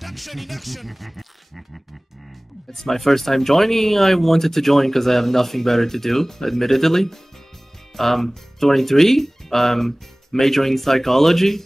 It's my first time joining. I wanted to join because I have nothing better to do, admittedly. I'm 23. I'm majoring in psychology,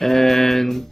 and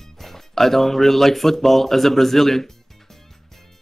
I don't really like football as a Brazilian.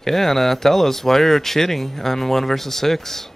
Okay, and uh, tell us why you're cheating on one versus six.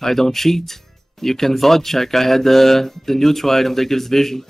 I don't cheat. You can VOD check. I had the the neutral item that gives vision.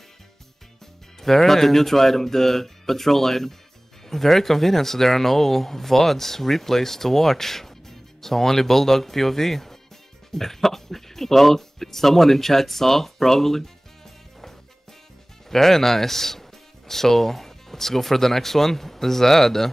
Very, Not the neutral item, the patrol item. Very convenient. So there are no VODs replays to watch. So only Bulldog POV. well, someone in chat saw, probably. Very nice. So let's go for the next one. Zad.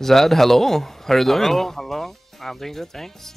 Zad, hello. How are you doing? Hello, hello. I'm doing good, thanks.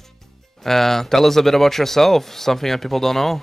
Uh, tell us a bit about yourself. Something that people don't know.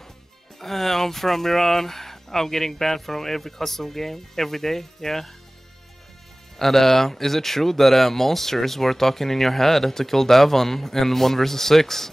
Uh, I'm from Iran. I'm getting banned from every custom game every day. Yeah. And uh, is it true that uh, monsters were talking in your head to kill Davon in one versus six?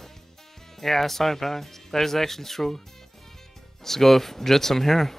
Yeah, sorry, man. That is actually true. Let's go with Jitsum here.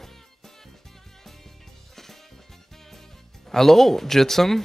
Hello, Jitsum.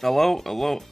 Hello, hello.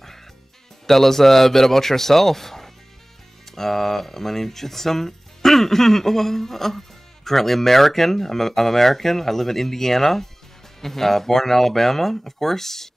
Tell us a bit about yourself. Uh, my name's Jitsum. Currently American. I'm, a, I'm American. I live in Indiana. Mhm. Uh, born in Alabama, of course.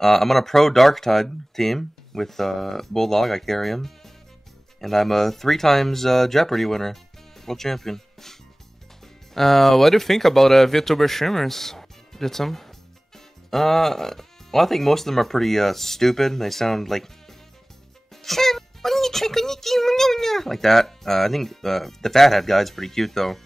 Uh, I'm on a pro Darktide team with uh, Bulldog. I carry him, and I'm a three times uh, Jeopardy winner, world champion. Uh, what do you think about uh, VTuber streamers, Jitsum? Uh, well, I think most of them are pretty uh, stupid. They sound like like that. Uh, I think uh, the fathead guy's pretty cute though.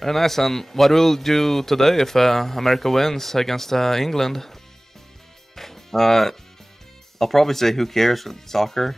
Very nice. And what will you do today if uh, America wins against uh, England? Uh, I'll probably say who cares with soccer,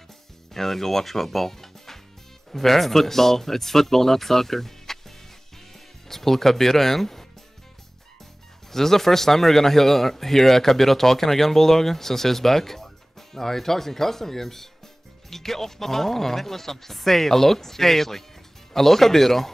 and then go watch football. Very it's nice. football. It's football, not soccer. Let's pull Kabira in. Is this the first time we're gonna hear, hear uh, Kabira talking again, Bulldog, since he's back? No, he talks in custom games. You get off my back I'm in Oh. the middle of something. Say it. Hello? Say it. Seriously. Hello, Kabiro.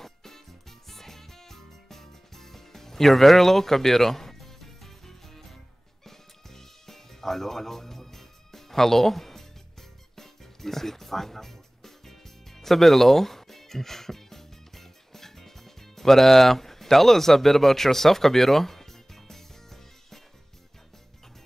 You're very low, Kabiro. Hello, hello, hello. Hello? Is it fine now? It's a bit low. but uh, tell us a bit about yourself, Kabiro.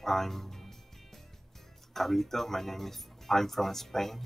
I'm Cabito. My name is. I'm from Spain.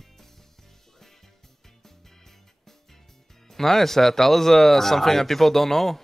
Nice. Uh, tell us uh, Uh, something I- that people don't know.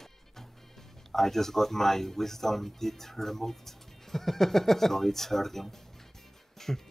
I just got my wisdom teeth removed, so it's hurting.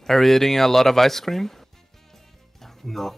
Are you eating a lot of ice cream? No,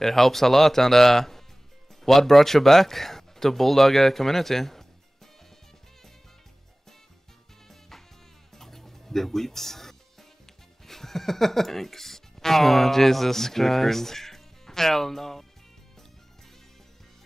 It helps a lot. And uh, what brought you back to Bulldog uh, community? the whips. Thanks. Oh, Jesus Kinda Christ. cringe. Hell no.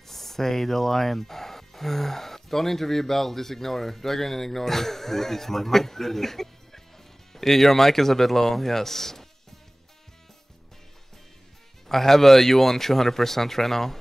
Say the line. Don't interview Bell, just ignore her. Drag her in and ignore her. Is my mic really? Your mic is a bit low, yes. I have a you on 200% right now.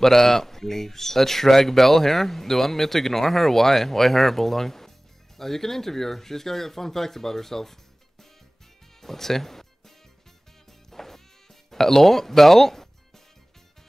But uh, let's drag Bell here. Do you want me to ignore her? Why? Why her, Bulldog? Uh, you can interview her. She's got fun facts about herself. Let's see. Hello, Belle?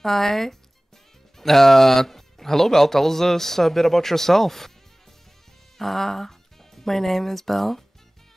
Hi. Uh, hello, Belle. Tell us a bit about yourself. Uh, my name is Belle.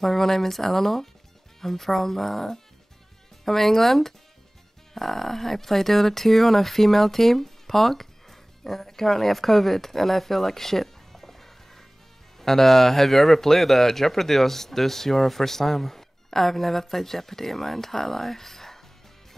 My real name is Eleanor. I'm from uh, from England. Uh, I play Dota 2 on a female team, POG. And I currently have COVID and I feel like shit. And uh, have you ever played uh, Jeopardy or is this your first time? I've never played Jeopardy in my entire life.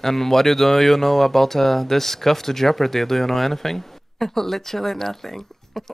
And what do you, do you know about uh, this cuff to Jeopardy? Do you know anything? Literally nothing.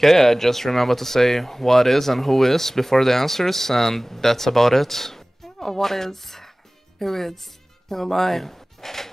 Okay, I just remember to say what is and who is before the answers, and that's about it. What is? Who is? Who am I? Uh,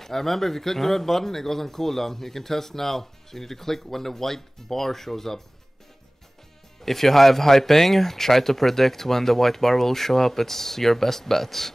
remember, if you click the red button, it goes on cooldown. You can test now. So you need to click when the white bar shows up. If you have high ping, try to predict when the white bar will show up. It's your best bet.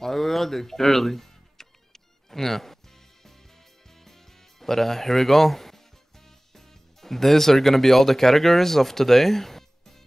I will do. Surely. Yeah. But uh, here we go. These are gonna be all the categories of today.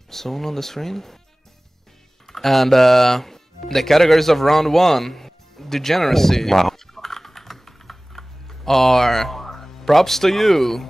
Soon on the screen. And uh, the categories of round one, degeneracy, Wow. are props to you,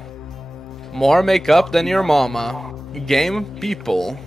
more makeup than your mama, game people,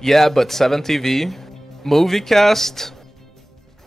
yeah but 7 TV, movie cast,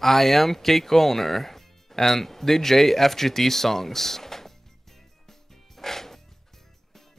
I am cake owner, and DJ FGT songs.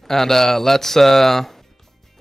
And uh, let's uh,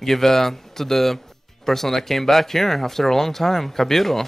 give uh, to the person that came back here after a long time, Kabiro.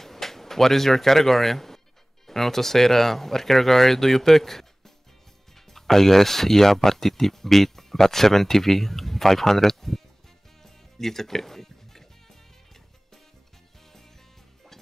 What is your category? I want to say uh, what category do you pick? I guess yeah, but it beat but 7 TV 500. You have to pick.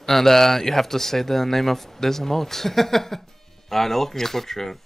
And uh, you have to say the name of this emote. Uh, now looking at what chat.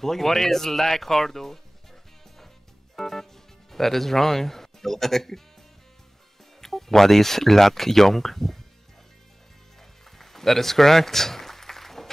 What is lag hardo? that is wrong. What is Luck Young? That is correct.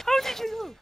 How did you know?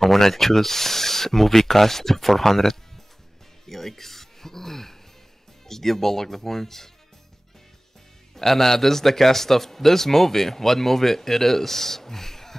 I'm gonna choose movie cast 400. Yikes. Just give Bullock the points. And uh, this is the cast of this movie. What movie it is?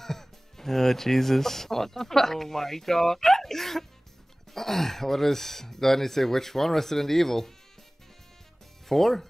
oh Jesus! Oh my god. What is? Do I need to say which one? Resident Evil. Four?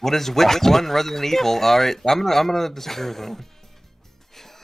What is which one Resident Evil? Alright, I'm gonna I'm gonna disagree with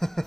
that.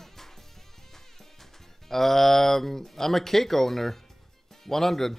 Um, I'm a cake owner. 100.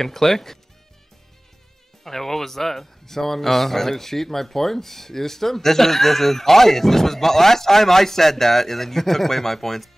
Can click. Hey, what was that? Someone Uh, tried to cheat my points. Used them. This was this is biased. This was bu- last time I said that, and then you took away my points.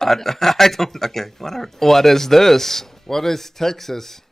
I, I don't. Okay, whatever. What is this? What is Texas?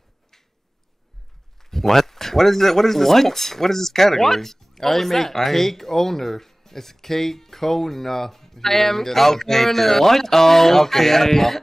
What? What is it? What is this? What? What is this category? What? What I'm a that? I- cake owner. It's cake Kona. I am didn't cake. Okay, owner. What? Oh, Okay, okay.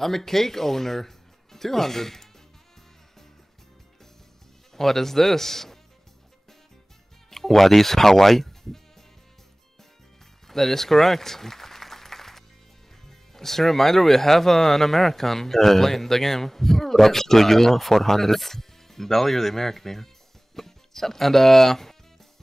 I'm a cake owner. 200. What is this? What is Hawaii? That is correct. Just a reminder, we have uh, an American Uh, playing the game. Props to you 400. Bell, you're the American here. And uh,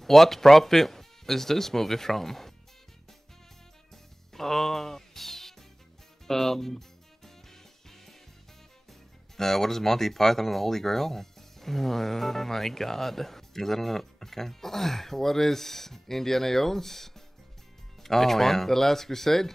what prop is this movie from? Oh, Um, Uh, what is Monty Python and the Holy Grail? Oh my god. Is that a okay? what is Indiana Jones? Oh Which one? yeah. The Last Crusade?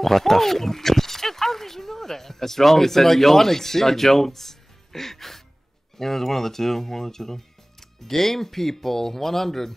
What the f- shit! How did you know that? that's wrong. It's It an said iconic Jones, scene. not Jones. Yeah, it was one of the two. One of the two. Game People. 100.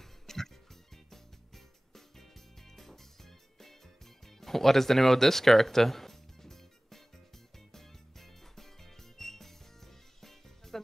What is the name of this character?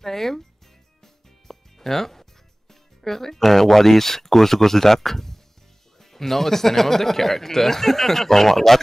The name? Yeah? Really? uh, what is Goose Goose Duck? No, it's the name of the character. Oh, what- what?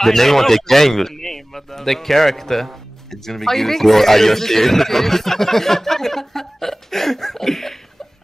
I The name of the game. the name, the character. It's gonna be Are you good. being Well, are you serious? serious?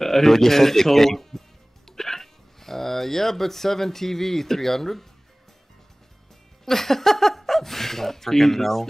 I Dude, you can't the tell. game. Uh, yeah, but 7 TV. 300. Freaking no.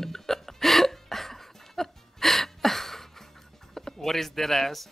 What is dead ass?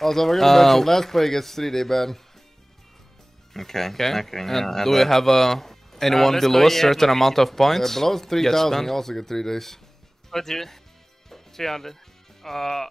Also, we're gonna Uh, mention last play gets 3 day ban. Okay. Okay. Okay. and yeah, do we that- have uh, anyone let's below a certain amount of Uh, points? below 3,000, you also get 3 days. What do you? Three hundred. Uh,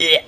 I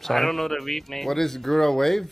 Sorry. I don't know the weeb name. What is Gura Wave?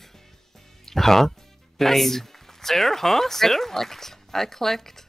Huh? Pain. Sir? Huh? I Sir? clicked. I clicked.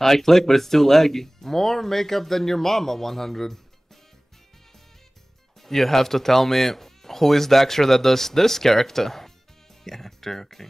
I click, but it's too laggy. More makeup than your mama. 100. You have to tell me who is the actor that does this character. Yeah, actor. Okay.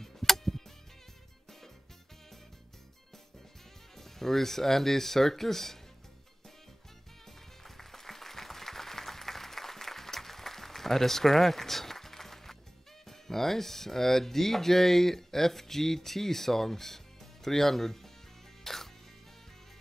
Who is Andy Serkis? That is correct. Nice. Uh, DJ FGT songs. 300.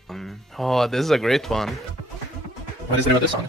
Um, Oh, this is a great one. What is the name of this song?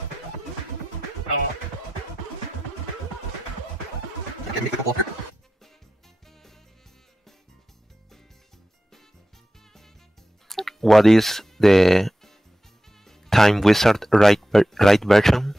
Give me a couple more. What is the Time Wizard right right version?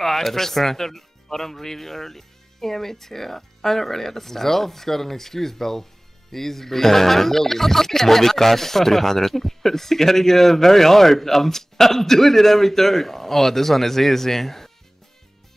Oh, I That is pressed correct. the button really early. Yeah, me too. I don't really understand. Zelf's got an excuse, Bell. He's being Uh, Brazilian. Moviecast 300. It's getting uh, very hard. I'm I'm doing it every turn. Oh, this one is easy.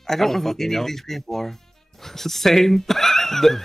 I don't Oh, know who any hell. of these people are. It's the same. That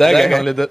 That guy guy. only did.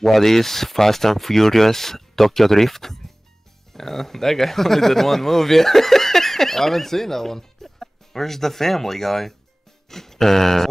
What is Fast and Furious Tokyo Drift? Yeah, that guy only did one movie. I haven't seen that one. Where's the family guy? Uh,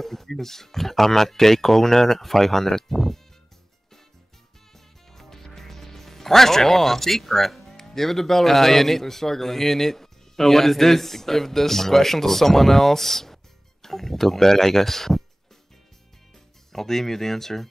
I'm a cake owner 500. Question. Oh. What's the secret? Give it to Bell Uh, you need- They're struggling. you need. Oh, yeah, is you need this? give this Uh, question to someone else. To Bell, I guess. I'll deem you the answer.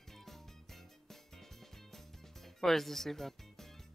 What is this even?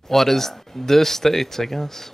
What is this state? I guess.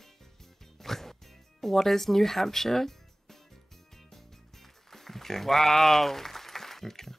What is New Hampshire? Okay. Wow. Okay.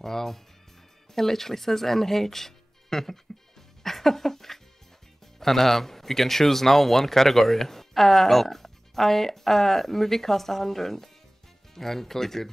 Wow. It literally says NH. And uh, you can choose now one category. Uh, Well- I uh movie cost 100. And click it.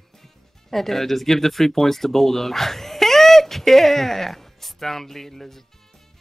I did. Uh, just give the three points to Bulldog. Heck yeah! Stanley Lizard.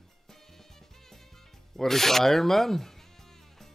What is Iron Man?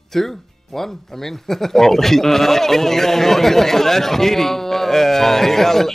Two? One? I mean, oh, that's cheating. Uh, you got,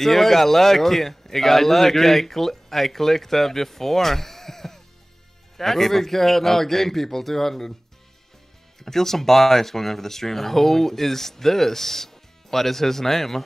you got lucky. You got I lucky. I, cl- I clicked uh, before. That's Okay, Movie cat, no, Okay. Game People, 200. I feel some bias going on for the streamer. Who is this? What is his name?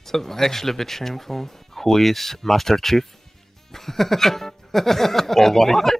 It's actually a bit shameful. who is Master Chief? oh my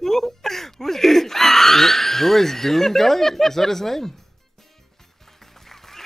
Who's this? Who is Doom Guy? Is that his name?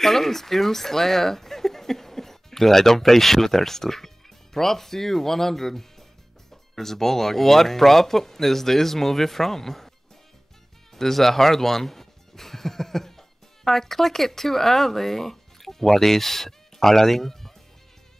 One of them's Doom Slayer. Dude, I don't play shooters, dude. Props to you, 100. There's a bulldog. What man. prop is this movie from? This is a hard one. I click it too early. What is Aladdin?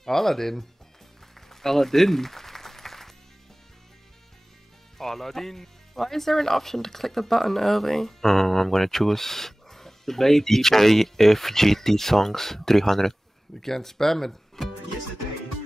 Aladdin. Aladdin. Aladdin. Why is there an option to click the button early? Uh, I'm gonna choose The Bay people. DJ FGT songs 300. You can't spam it.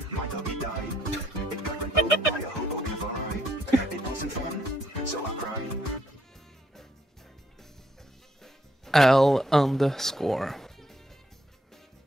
L underscore.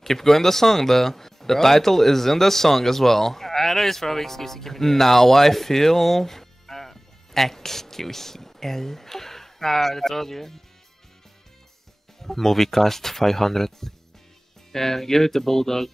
Keep going the song. The the Well- title is in the song as well. I know it's probably excuse you. Keep it. Now I feel. Uh, Excuse L. ah, I told you. Moviecast 500. Yeah, give it to Bulldog.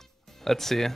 Let's see.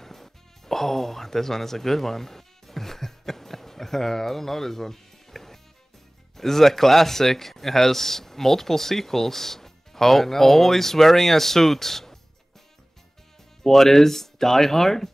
Oh, this one is a good one. I don't know this one. This is a classic. It has multiple sequels. How I know. always wearing a suit. What is Die Hard?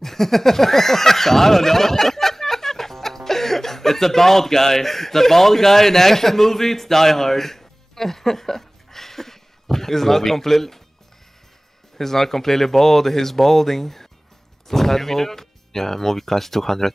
I don't know. it's a bald guy. It's a bald guy in action movie. It's Die Hard. He's not completely. He's not completely bald. He's balding. Still had Can we do hope. it? Yeah, Moviecast 200.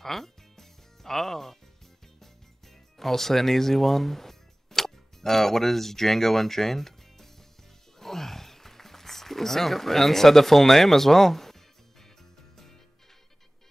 Huh? Oh. Also an easy one. Uh, what is Django Unchained? Oh, and said the full name as well.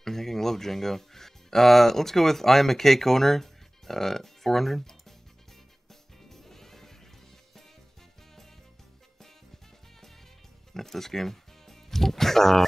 I can love Django. Uh, let's go with I am a cake owner. Uh, 400. That's this game. Uh,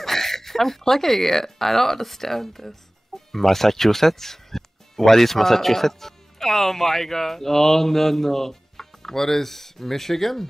I'm clicking it. I don't understand this. Massachusetts? What is Uh, Massachusetts? Oh my god. Oh no no. What is Michigan?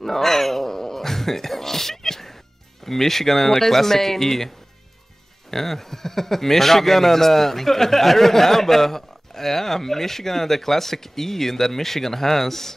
No. Michigan and What a classic Maine? E. Yeah. Michigan Maine and a. existed. I remember. Yeah, Michigan and the classic E that Michigan has.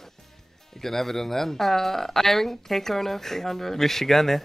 You can have it on end. Uh, I'm cake owner 300. Michigan. eh?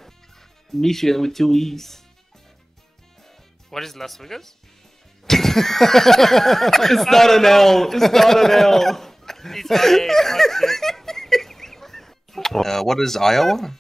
Michigan with two E's. What is Las Vegas? It's not an L. It's not an L. It's IA. Uh, what is Iowa?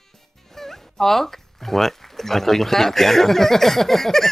Hog? What? I thought you said Indiana.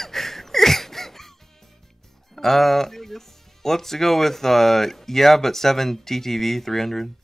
Uh, let's go with uh, yeah, but seven TTV 300.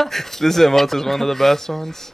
This emote is one of the best ones.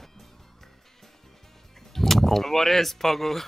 What is Pogo?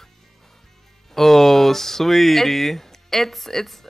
Oh, sweetie. It's it's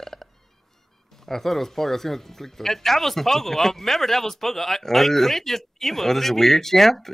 I thought it was Pogo. I was gonna click the. That, that was Pogo. I remember that was Pogo. I, What I is- created this emote. What is a weird champ?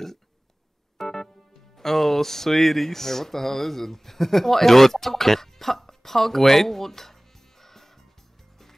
Oh, sweeties. Hey, what the hell is it? what is Dude, Pog, Pog, Pog Wait. old?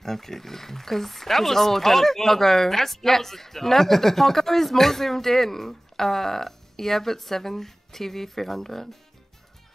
Okay, good. Because That was old Pogo. Pogo. That's, that yeah, was a, no, but the Pogo is more zoomed in. Uh, yeah, but seven TV three hundred.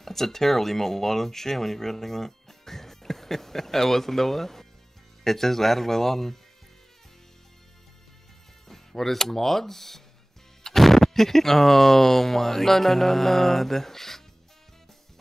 That's a terrible emote, Lawton. Shame when you're reading that. I wasn't the one. It says added by Lawton. What is mods? Oh my No, god. no, no, no. No.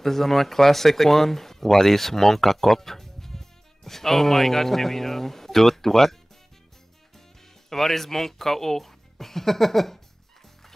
This is my classic one. What is Monka Cop? oh my god, maybe you know. Dude, what? What is Monka O?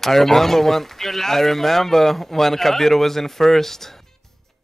I remember when I remember when Kabiro was in first.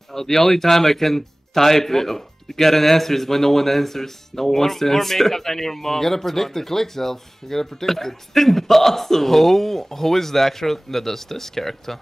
Uh, the only time I can type uh, get an answer is when no one answers. No one More, wants to more answer. makeup than your mom. You gotta predict the clicks, Elf. You gotta predict it. It's impossible. Who who is the actor that does this character?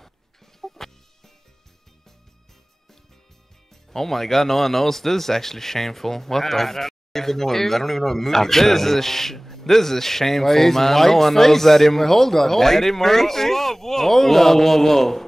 Oh my god, no one knows. This is actually shameful. What I the? don't- I F- don't- I don't even know. I don't even know what movie. This is sh- this is shameful, Why, he's man. No one face. knows that him. Wait, hold on. Hold Eddie Murphy. Whoa, whoa, Hold Whoa, on. whoa, whoa.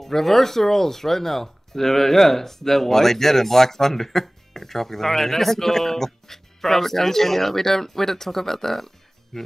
whoa. Reverse the roles right now. There, yeah, it's that Well, they white did in. Black Thunder. or Tropic Thunder. Alright, let's go. Robert Props Downey. Jr. We don't we don't talk about that.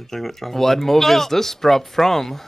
Talk about Tropic What Thunder. movie is Oh. this prop from?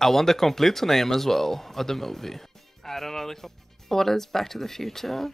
I want the complete name as well of the movie. I don't know the co- What is Back to the Future?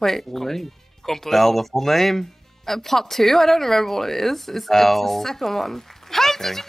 Wait, Full name. complete. Spell the full name. Uh, part two? I don't remember what it is. It's, it's Oh. the second one. How Okay. did you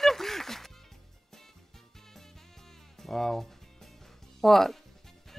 know? Wow. What?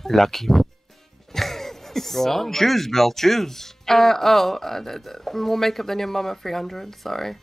Lucky. Go So on. much- Choose, Bell. Choose. Uh, oh, uh, the, the, more makeup than your mama 300. Sorry.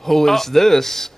Who is Oh. this?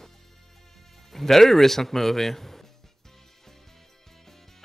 Very recent movie.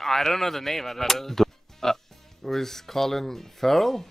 I don't know the name. I don't know. Who is Colin Farrell?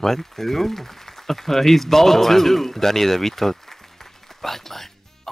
What? Who? Uh, he's bald No, uh, too. Danny DeVito.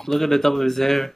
Look at the top of his hair.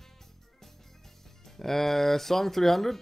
Uh, song 300?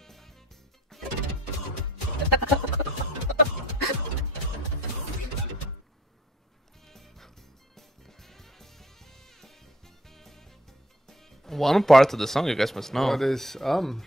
One part of the song you guys must know. What is um?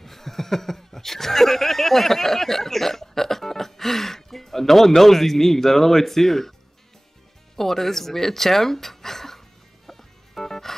Uh, no one knows these memes. I don't know why it's here. What is Weird Champ?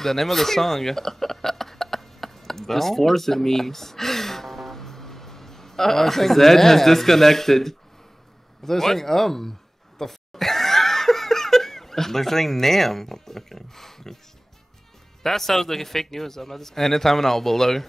The name of the song. Just Bell? forcing memes. I think Zed has disconnected. I thought you were What? saying um. The f- They're saying Nam. Okay. Thanks. That sounds like a fake news. I'm not just. Anytime now, Bulldog.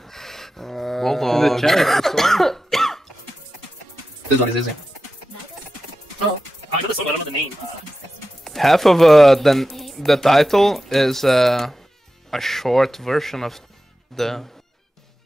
uh, Hold In the on. chat. This one is easy. Oh, I know the song. I don't know the name. Half of uh, the the title is uh, a short version of the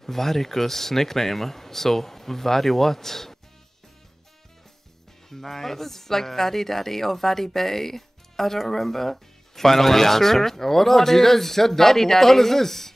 Varicus nickname. So Vari what? Nice. What was like Vaddy Daddy or Vaddy Bay? I don't remember. Final answer. answer? Oh, hold on, What you is guys said that. Daddy What the hell is Daddy? this?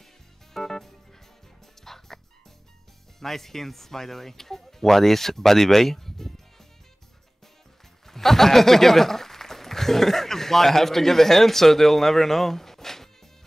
Nice hints, by the way. What is Buddy Bay? I have to give it. I have to give a hint, so they'll never know.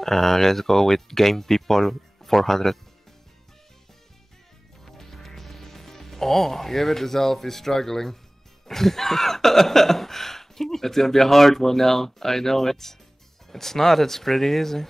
Uh, let's go with Game People 400. Oh, Give it to Zelf, he's struggling. It's gonna be a hard one now. I know it. it's not. It's pretty easy.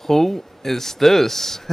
Who is this?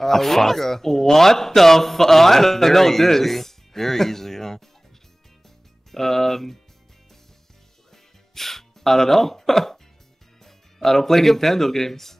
Uh, What the fu- I don't know easy. this. Very easy, yeah. Um, I don't know. I don't play You Nintendo games.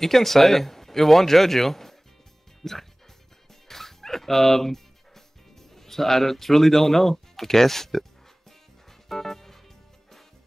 You can say. We won't judge you. Um, so I don't really don't know. I guess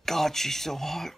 God, she's so hot.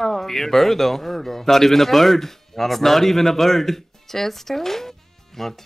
Oh, Beard. Birdo. Birdo. Not even a bird. Not a It's not even a bird. Just to it. What?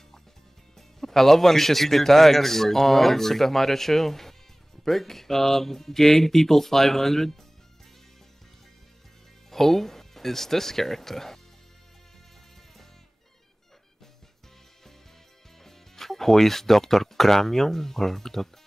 I love when Choose- she choose spit your tags category, on category. Super Mario 2. Big. Um, game people 500. Who is this character? who is Doctor Cramion or Doctor?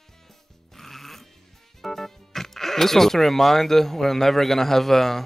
Just want to remind we're never gonna have a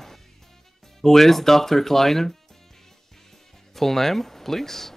Who is Dr. Kleiner? full name, please.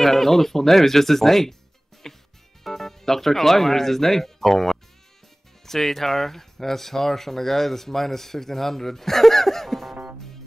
I don't know the full name. It's just his name. Dr. Oh Kleiner is his name. Oh my! Sweetheart. That's harsh on the guy that's minus 1500.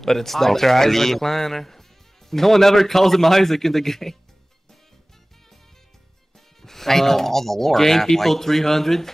But it's I Dr. like Isaac Lee. Kleiner. No one ever calls him Isaac in the game. I know Um, all the lore. Game Half-Life. people 300.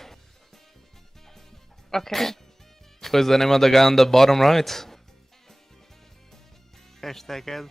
Okay. Who's the name of the guy on the bottom right? Hashtag Ed.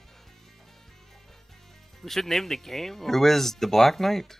We should name the game. or- Who is the Black Knight?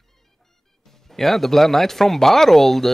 Yeah, the Black Knight from Bottled.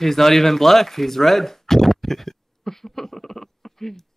He's not even black. He's red.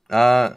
Uh,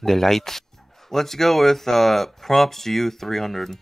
The lights. let's go with uh, props to you 300.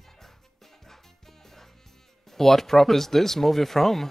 What prop is this movie from?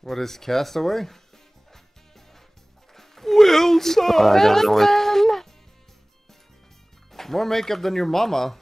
What is Castaway? Wilson! I don't know it. Wilson! More makeup than your mama.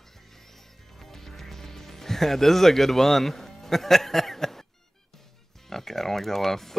this is a good one. Okay, I don't like that laugh.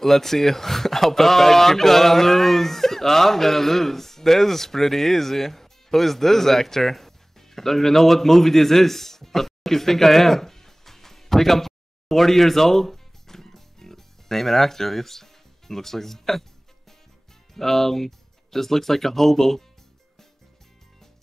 Let's see how Oh, prepared I'm gonna are. lose. I'm gonna lose. This is pretty easy. Who is this actor? Don't even know what movie this is. The f- you think I am? Think I'm 40 years old? Name an actor. Yes. Looks like Um, just looks like a hobo.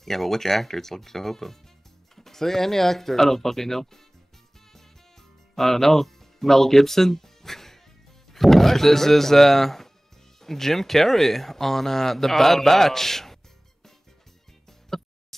Yeah, but which actor? It's like so hopo. Say any actor. I don't fucking know. I don't know. Mel Gibson? This is uh, Jim Carrey on uh, The Oh, Bad no. Batch.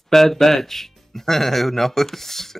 Bad Batch. Who knows?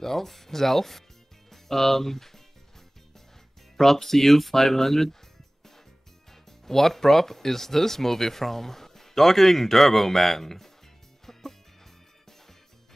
Zelf. Zelf. Um, props to you, 500. What prop is this movie from? Talking Turbo Man.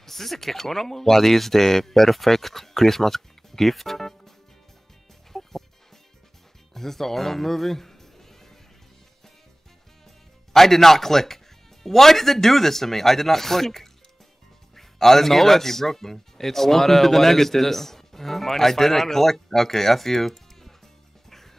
Is this a Kekona movie? What is the perfect Christmas gift? Is this the Arnold Um, movie? I did not click. Why did it do this to me? I did not click. Ah, this No, game's actually it's- broken. It's Oh, not welcome a to the what is negatives. Huh? I didn't 500. click. Okay, F you.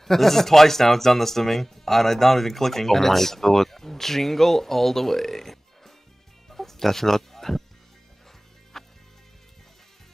This is twice now it's done this to me. And I'm not even clicking. Oh And my god! Jingle all the way. That's not.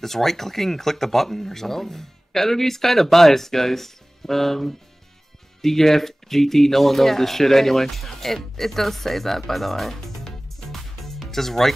Is right clicking click the button or No. something? Category's kind of biased, guys. Um, DF, GT, no one knows Yeah, this shit it- anyway. It, it does say that, by the way. It says right.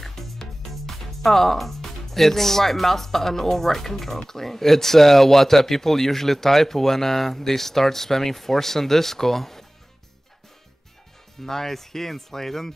Oh. It's Using right mouse button or right control key. it's uh, what uh, people usually type when uh, they start spamming Force and Disco. Nice hints, Layden.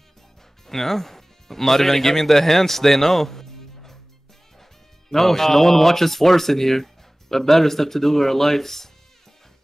Yeah. Not Really even giving the hints, they know. No, Oh, no one uh, watches Forsen here. A better stuff to do with our lives.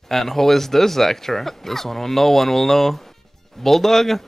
And who is this actor? This one, no one will know. Bulldog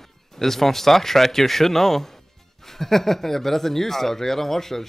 is from Star Trek. You should know. yeah, but that's a new Star Trek. I don't watch that.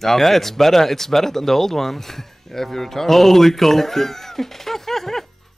Sh- Okay. Yeah, it's better. It's better than the old one. Yeah, if you're retarded. Holy copium.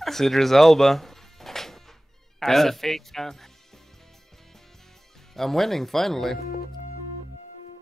It's Idris Elba. As Yeah. a fake fan. I'm winning, finally.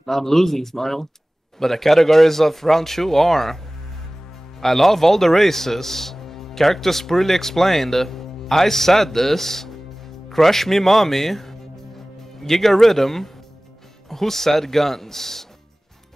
I'm losing, Smile. But the categories of round two are I love all the races. Characters poorly explained. I said this. Crush Me Mommy. Giga Rhythm. Who said guns?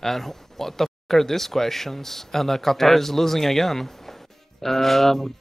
And what the f are these questions? And uh, Qatar Yeah. is losing again. Um,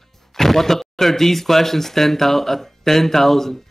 what the f are these questions? 10,000. Uh, 10,000.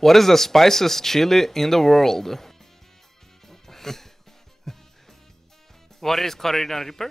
What is the spiciest chili in the world? What is Carolina Reaper?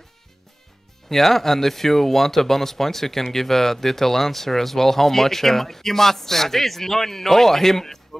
Yeah, and if you want a bonus points, you can give a detailed answer as well. How much? He, uh, he must I say this. it's no, no. Oh, he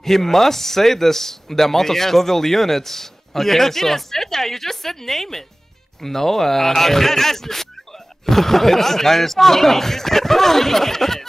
he must say this the amount of Yes. Scoville units. Okay, You Yes. so didn't say that. You just said name it. no, uh, Uh, uh, that has- That is You said name it.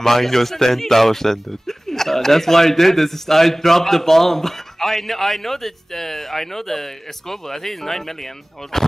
Minus 10,000. dude. Uh, that's why I did this. I dropped the bomb. I know, I know that. Uh, I know the Escobo. I think it's nine million. Or so.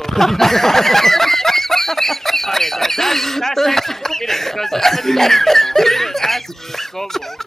Okay, that, that's, that's actually kidding because I said name it. You didn't ask me Escobo.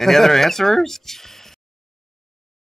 Any other answers?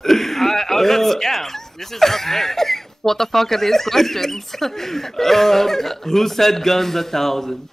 I, I was Uh, scam. This is not fair. What the fuck are these questions? Um, who said guns a thousand?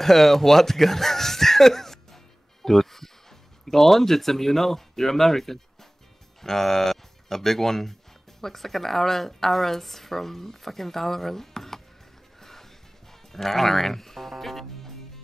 uh, what gun is this? Go on, Jitsum. You know you're American. Uh, a big one. Looks like an Ara Ares from fucking Valorant.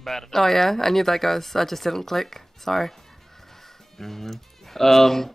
Bad. Oh yeah, I knew that goes. I just didn't click. Sorry. Mhm. Um,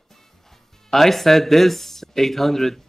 I said this 800.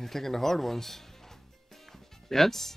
You're taking the hard ones. Yes.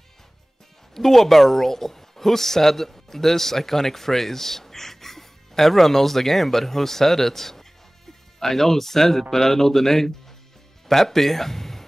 Do a barrel roll. Who said this iconic phrase? Everyone knows the game, but who said it? I know who said it, but I don't know the name. Peppy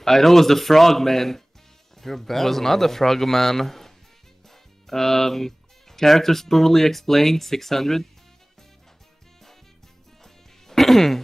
I know it was the Frog Man. You're bad. was not the roll. frogman. Um, characters poorly explained 600.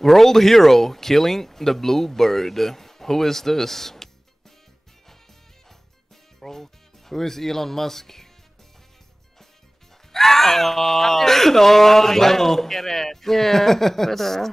World hero killing the blue bird. Who is this? Who is Elon Musk? Oh, Oh I no! get it. Yeah, but uh,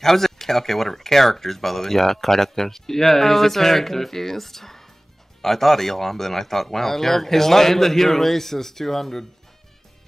How's it? ca- Okay, whatever. Characters, by the way. Yeah, characters. Yeah, I was a very confused. I thought Elon, but then I thought, I wow, love. He's not- And the hero. races 200.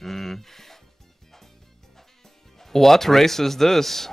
Mm. What race is this?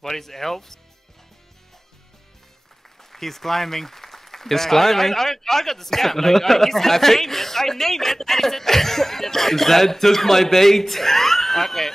What is elves? He's climbing. He's Back. climbing. I, I, I got the scam. Like, I, I name it. I name it, and he. Zed took my bait. okay.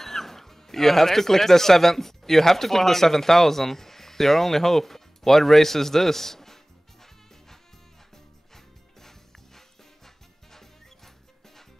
You Uh, have to click the go. seven. You have to click the seven thousand. Your only hope. What race is this?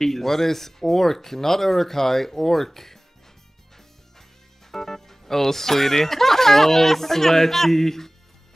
Jesus. What is orc? Not Uruk-hai, orc. Oh, sweetie. Oh, sweaty.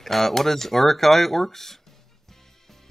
Uh, what is Uruk-hai orcs?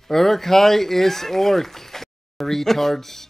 Uruk-hai is orc. Retards.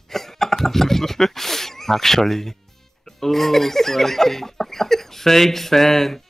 Actually, Oh, sweaty. Fake fan.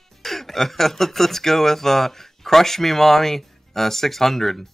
let's, let's go with uh, Crush Me Mommy uh, 600.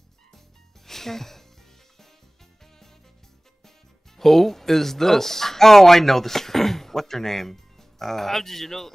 Who is this? Oh, I know this. What's her name? How Uh, did you know?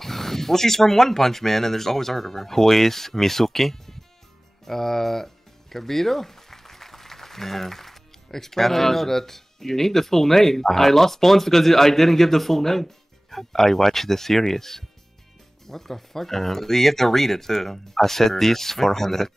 well, she's from One Punch Man, and there's always art of her. who is Mizuki? Uh, Kabito? Yeah. Explain how you know Uh, that. You need the full name. Uh-huh. I lost points because I didn't give the full name. I watched the series. What the fuck? Um, You have to read it too. I said Or- this 400.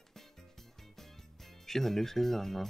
She in the new season? I don't know.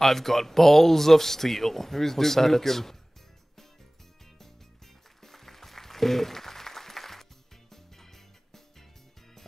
I've got balls of steel. Who is Who Duke said it?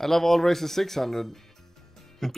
I love all races 600.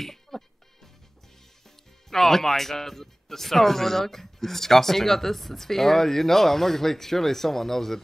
Oh What? my god. The Oh, stars. Bulldog. Disgusting. You got this. It's for you. Oh, you know, I'm not gonna click. Surely someone knows it.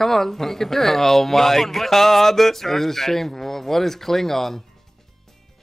Come on, you can do it. Oh my one watches god. This is shameful. What is Klingon?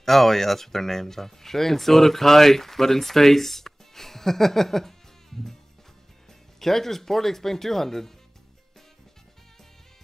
Oh yeah, that's what their names are. It's Shameful. Uruk-hai, but in space. Characters poorly explained 200.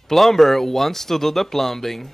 Plumber wants to do the plumbing.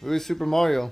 Who is Super Mario?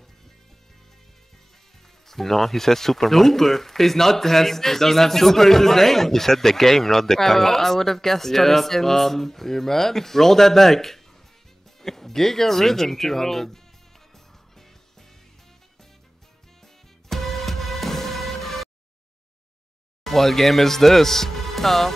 No, he says Super Mario. Super. He's not has He says- he he doesn't have says super in his name. He said the game, not the I, character. I would have guessed Yeah. Johnny Sins. Um. You mad? Roll that back. Giga Rhythm 200. What game is this? Oh.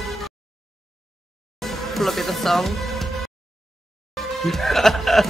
Look at the song.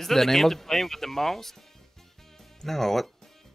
Is that The the, name game of- to play with the mouse? No, what?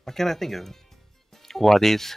Why can't I think of? What is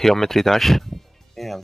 Geometry Dash. Yeah.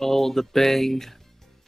Oh, the bang.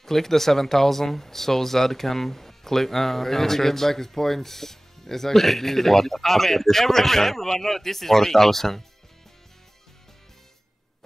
Click the 7000 so Zed can click uh, Ready to answer give it. back his points. It's actually these. What I mean, this every, everyone knows this is Four rigged. thousand.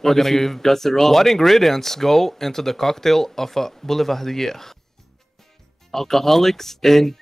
What gonna give- wrong? What ingredients go into the cocktail of a boulevardier? Alcoholics and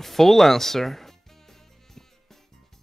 Full answer.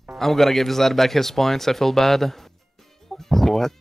I'm gonna give Zed back his points. I feel bad. What?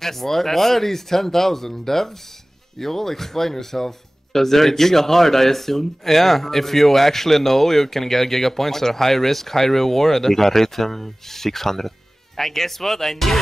That's- Why, that's- why are these 10,000 devs? You will explain yourself. because they're It's- giga hard, I assume. Yeah, if you actually know, you can get giga points. They're high risk, high reward. Logarithm six hundred. And guess what? I knew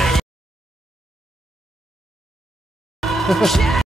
it.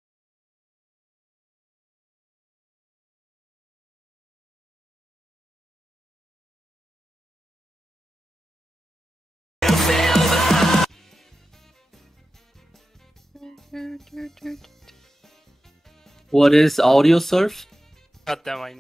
What is Audiosurf? God damn, I.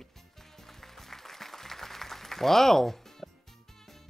Wow.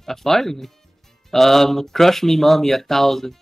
Uh, finally. Um, crush me, mommy, a thousand.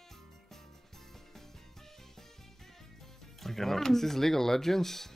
Okay, no, What? Is this League of Legends?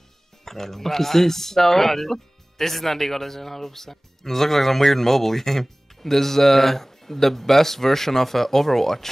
I don't know. What is this? No. No, this- this is not League of Legends, 100%. This looks like some weird mobile game. This is uh, the best version of uh, Overwatch.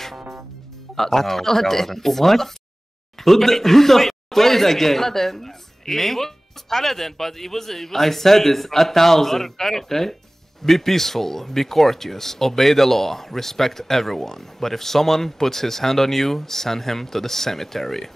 Oh, Paladin. Paladin. What? Who the, who the Wait, f- plays that game? Paladins. It, Me? it was Paladin, but it was. It was I said free this, a thousand. Okay? Be peaceful, be courteous, obey the law, respect everyone. But if someone puts his hand on you, send him to the cemetery.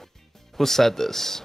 Who said this?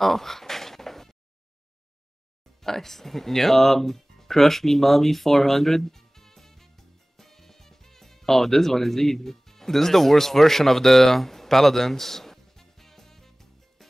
Oh. Nice. Yeah. Um, crush me, mommy, 400. Oh, this one is easy. this is the worst version of the paladins.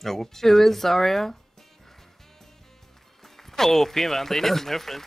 Oh, whoops. Who is Zarya? Oh, OP, man. They need to nerf it.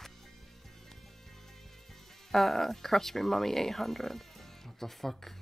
Uh, Crush Me Mummy 800. What the fuck?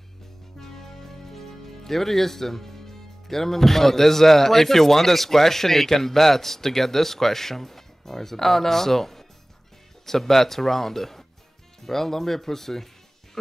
Give it a Houston. Get him in the So minus. this, uh, if you want this question, you can bet to get this question. Oh, it's a Oh no. So it's a bet round. Well, don't be a pussy.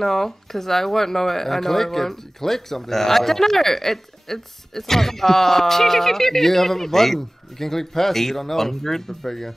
No, because I won't know it. I And know I won't. it. Click something. Uh, I don't know. It it's it's not. Uh, You have a button. You can click pass you don't know. 800? Prepare you.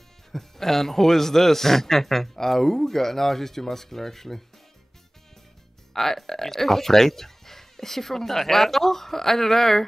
And who is this? Auga. No, she's too muscular actually. I, uh, Afraid? is she from What the hell? I don't know.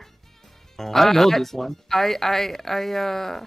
I Uh, know I- this one. I I I uh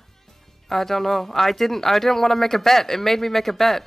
I don't know. I didn't I didn't want to make a bet. It made me make a bet.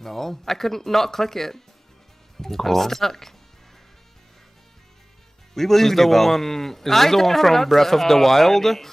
No. I couldn't not click it. Go I'm stuck. we believe this in the you, Bell. one? Is I this the one from Breath of the Oh, Wild? finally.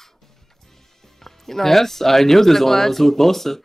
You know. Yes, I knew this one glad. was Urbosa.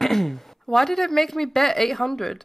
Why did it make me bet 800?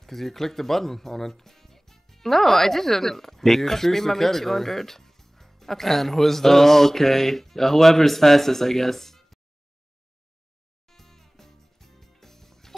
Because you clicked the button on it. No, I didn't. Big You Crush choose me the category. 200. Okay. And who is this? Oh, okay. Uh, whoever's fastest, I guess.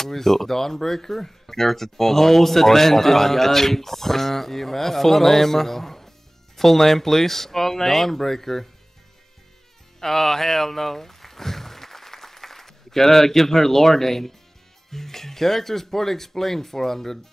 Who is So- Dawnbreaker? Carrots at Bulldog. Host advantage, advantage. yikes. Uh, You man. Full name. hosting. Full name, please. Full name? Dawnbreaker. Oh, hell no. You gotta give her lore name. Characters poorly explained 400.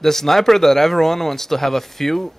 The sniper that everyone wants to have a few,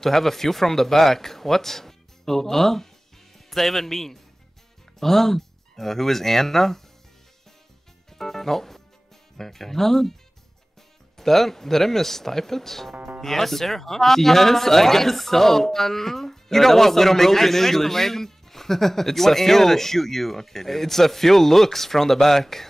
to have a few from the back. What? Oh, huh? What does that even mean? Huh? Uh, who is Anna? No. Okay. Huh? That did I mistype it? Yes, sir, huh? Yes, I guess so. One. You know that what? We don't make broken that English. It's You a want few. To shoot you? Okay. Dude. It's a few looks from the back.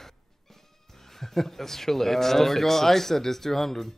That's truly. It's Uh, to we fix go. I said it's 200.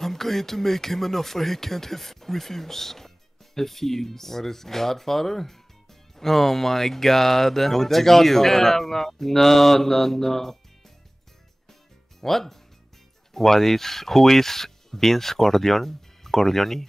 I'm going to make him an offer he can't refuse. refuse. Diffuse. What is Godfather? Oh my god. No, They got you. Hell no. No, no, no. What? What is who is Vince Corleone? Corleone?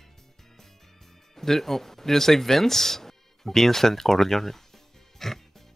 Did, oh, did you say Vince? Vincent Corleone.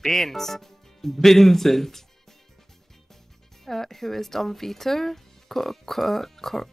Vince. Vincent. Uh, who is Don Vito? Cor- cor- cor-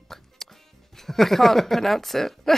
I can't pronounce it.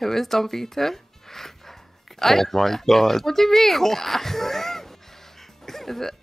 who is Don Vito? I, Oh my god. what do you mean? Is it?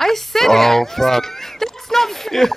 I said Oh it. fuck. That's not fair.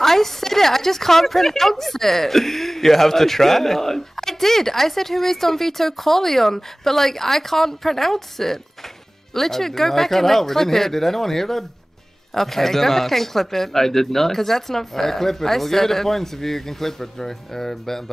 I said it. I just can't pronounce it. You have to I try. cannot. I did. I said who is Don Vito Corleone, but like I can't pronounce it. Literally, did go back and out. like, clip didn't hear. it. Did anyone hear that? Okay, I did go back and clip it. I did not. Because that's not Alright, fair. clip it. I we'll give you said the it. points if you can clip it, Ray. Uh, Be-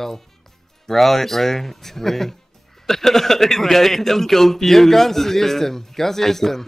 Bell. Ray, Ray, Ray. I'm getting them confused. Give guns to It's use them. Guns to I use them.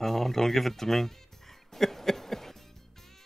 Oh, don't give it to me.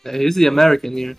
Hey, He's the American here.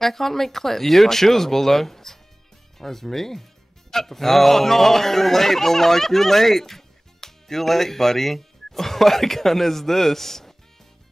I can't make clips. You so choose, make Bulldog. clips. Oh, Where's me? Oh, no, too late, Bulldog. Too late. Too late, buddy. what gun is this?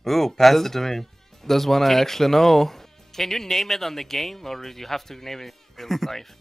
Ooh, pass Does- it to me. This one I actually know. Can you name it on the game, or do you have to name it in real life?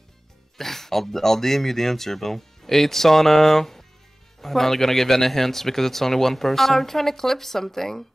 I'll I'll DM you the answer, Bill. It's on a. I'm What? not gonna give any hints because it's only one person. Oh, I'm trying to clip something.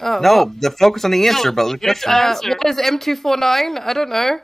Oh. No, what- the focus on the answer, No, but the you have to question. Uh, what is M249? I don't know.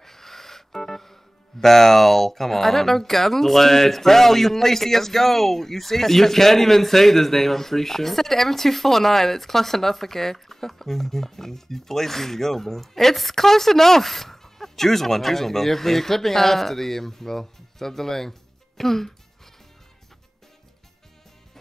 Bell, come on. I don't know guns. Let's Bell, you play CS:GO. You say You can't even say this name, I'm pretty sure. I sure. said M249. It's close enough, okay. you play CS:GO, man. It's close enough. Choose one. Choose one, Bill. you're, you're clipping Uh, after the game. Well, stop delaying.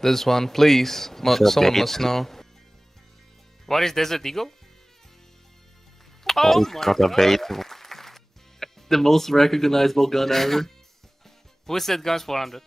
This one, please. Mo- So someone must know. what is Desert Eagle? Oh, Oh it's my got a god! bait. The most recognizable gun ever. Who said guns 400?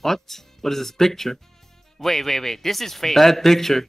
What? What is this picture? Wait, wait, wait. This is fake. Bad picture.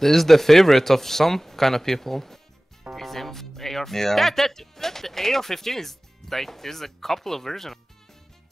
This is the favorite of some kind of people. Is M- AR. Yeah. That that that the AR-15 is like there's a couple of versions.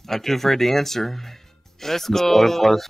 I'm too afraid to answer. Let's This go. was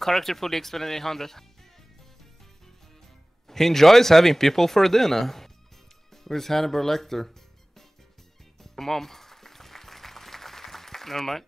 Character fully expanded 800. He enjoys having people for dinner. Where's Hannibal Lecter? Mom. Never mind.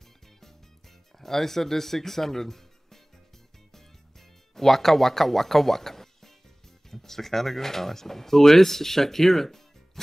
I said this 600. Waka waka waka waka. What's the category? Oh, I said this. Who is Shakira?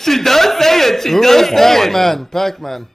she does say it. She Who does is say it. Pac-Man? Pac-Man.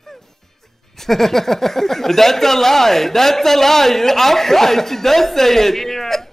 That's a lie. That's a lie. I'm right. She does say it.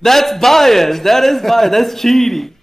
That's bias. That is bias. That's cheating.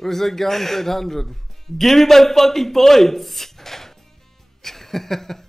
Who's a gun 800? Give me my fucking points.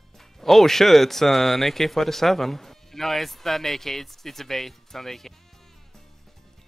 Oh shit, it's uh, an AK-47. No, it's not an AK. It's it's a bait. It's not an AK.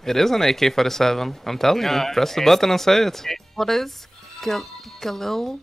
It is an AK-47. I'm telling No, you. Press the button and say it. What is Gal- Galil?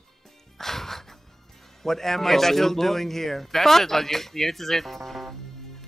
What am I still doing here? That's Fuck. it. But you, you need to say. Ah,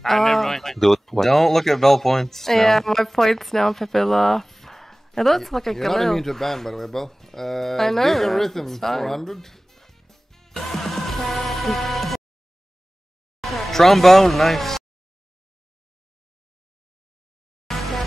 Uh, never mind. dude. Don't look at Bell points. no. Yeah, my points now, Pepe laugh. It looks like a You're not immune Galil. to ban, by the way, Bell. Uh, I know, Giga it's Rhythm 400. Trombone, nice.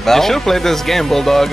You should play this game, Bulldog.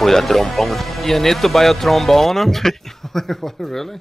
With a trombone. You need to buy a trombone. what, really?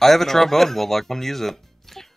I have a trombone. Well, like, come use it.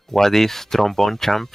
What is trombone champ?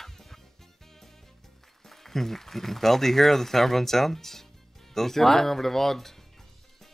Bell, do you hear the trombone sounds? You Those still What? going over the VOD.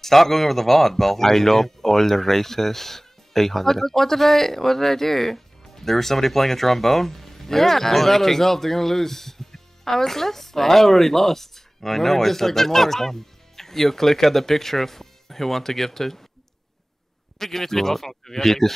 Stop going over the VOD, Bell. I love all the races. What, 800. what did I what did I do? There was somebody playing a trombone. Yeah. They Well, battle oh, King- yourself, they're gonna lose. I was listening. I already lost. I Maybe know. I said like that's the that's mark. fun. You click at the picture of who you want to give to. You give it to Well, off.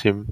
Him.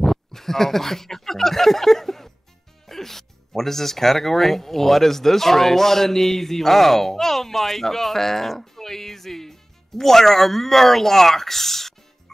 oh my god. What is this category? Oh, what is this Oh, race? what an easy one. Oh. Oh my Not god. fair. So easy. What are murlocs?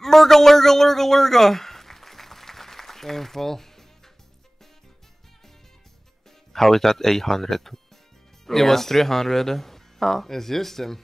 Murga lurga lurga lurga. Shameful. How is that 800? It was 300. Oh, It's used him.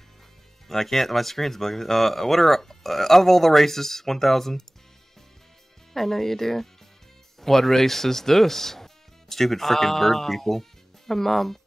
I can't. My screen's bugging. Uh, what are uh, of all the races? One thousand. I know you do. What race is this? Stupid freaking bird Ah. people. My mom.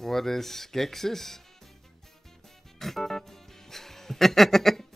What is Skeksis?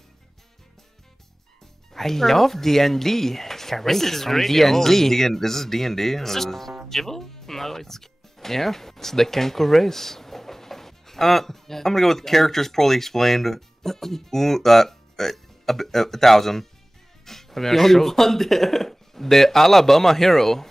I love D and D. This is really old. D and this is D and D. Is this Jibble? No, it's Yeah, it's the Kenku race. Uh, I'm gonna go with characters poorly explained. Ooh, uh, a, a, a, a thousand. I The mean, I only showed- one there. The Alabama hero.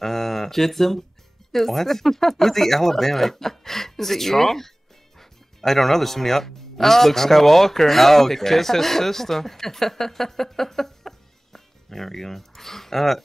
Uh, Jitsum. what? Who's the Alabama? Is it you? I don't know. There's so many up. Oh. Luke Skywalker. Oh, He okay. kissed his sister. There we go. Uh,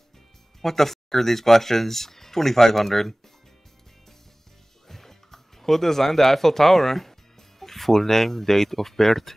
what the f are these questions? Twenty five hundred. Who designed the Eiffel Tower? Full name, date of birth.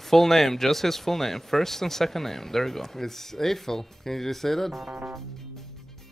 Full name, just his full name. First and second name. There you go. It's Eiffel. Can you just say that?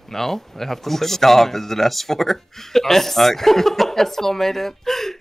No, I have to say Stop. Is it S four? Yes. Uh, S4 made it.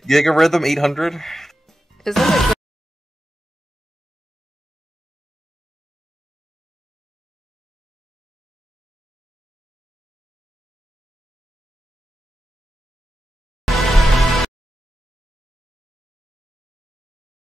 Giga Rhythm eight hundred. Isn't it?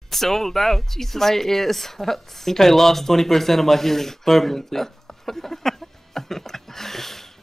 It's old now. Jesus. My ears hurts. I think I lost 20% of my hearing permanently.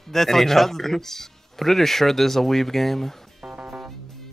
That's Any what Chad's do. numbers? Pretty sure this is a weeb game.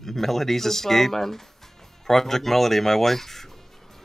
Melodies As well, Escape. man. Project Melody. My wife.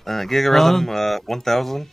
Uh, Giga Rhythm. Uh, one thousand.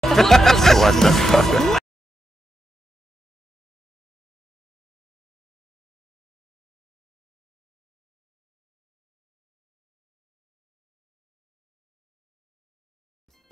What the fuck?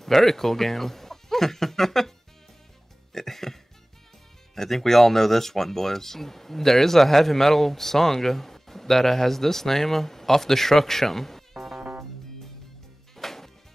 Very cool game. I think we all know this one, boys. There is a heavy metal song that uh, has this name, Of Destruction.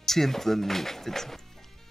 Symphony. It's,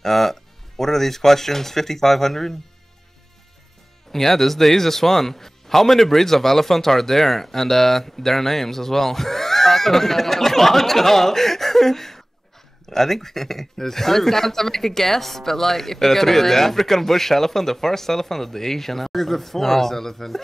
uh, what are these questions? Fifty five hundred. Yeah, this is the easiest one. How many breeds of elephant are there? And uh, their names as well. I think. It's I was true. down to make a guess, but like, if you're three: gonna the African bush elephant, the forest elephant, and the Asian elephant. The forest Oh. elephant.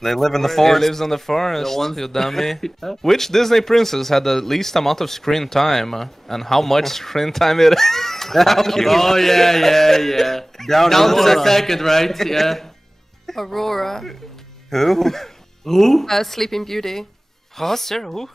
They live in the He forest. lives in the forest, The ones- you dummy. Which Disney princess had the least amount of screen time? uh, And how much screen time it Oh, yeah, yeah, yeah. Down, Down to the second, right? Yeah. Aurora, Who? Who? uh, Sleeping Beauty, Oh, sir? who?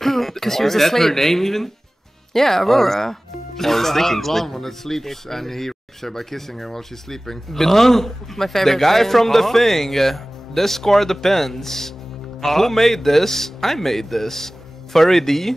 because she was Is that her name even? Yeah, Aurora. I was It's the thinking. hot blonde Sleep- one that sleeps and he rapes her by kissing her while she's sleeping. Huh? My favorite. The guy thing. from the thing. uh, This score depends. Who made this? I made this. Furry D.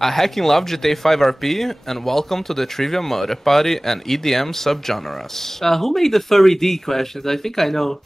I hacking love GTA 5 RP, and welcome to the Trivia Murder Party and EDM subgenres. Uh, who made the furry D questions? I think I know.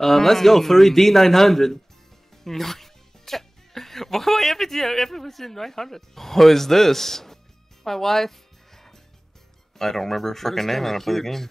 Um, let's go, furry D 900. No. Why everything? Everyone's in 900. Who is this? My wife. I don't remember her freaking name. I don't play the game.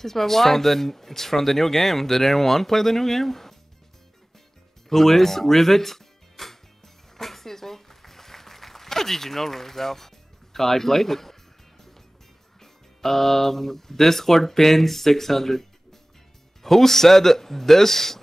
She's my It's wife. from the it's from the new game. Did anyone play the new game? Who is Rivet? Excuse me. How did you know, Ralph? I played it. Um, Discord pin 600. Who said this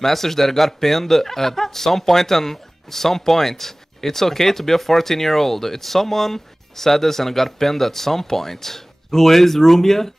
message that got pinned at some point and some point? It's okay to be a 14 year old. It's someone said this and got pinned at some point. Who is Rumia?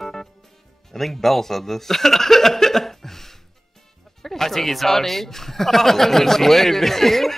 I think Bell said this. I think he's funny. It's Wavy, wavy. isn't?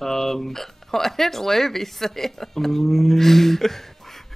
Um, Why did Wavy say it? mm,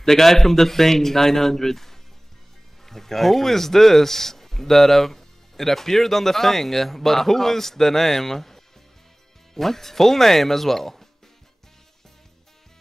the guy from the thing 900. The Who from- is this that uh, it appeared on the thing, uh, but who Oh. is the name? What? Full name as well.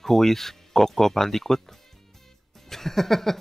Who is Coco Bandicoot?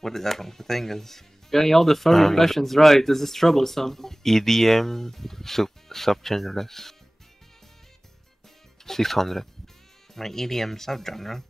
What is, that? don't know the thing is. Getting all the furry Um, questions right. This is troublesome. EDM sub subgenres. 600. My EDM subgenre.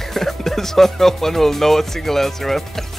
That's what no one will know a single answer of.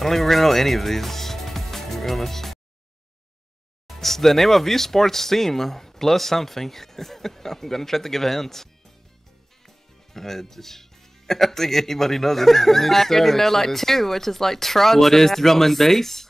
I don't think we're gonna know any of these. To be honest. It's the name of esports team plus something. I'm gonna try to give a hint. Uh, just I don't think anybody knows it. I only statics know like this. two, which is like trans. What and is drum and bass?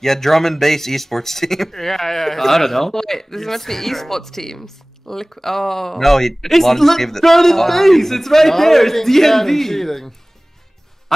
yeah, drum and bass esports team. Yeah, yeah. I don't know. Wait, this is meant to be esports teams. Liqu- oh. No, he It's Lon li- gave the- drum and bass. It's right No, there. It's cheating, chat, DMV.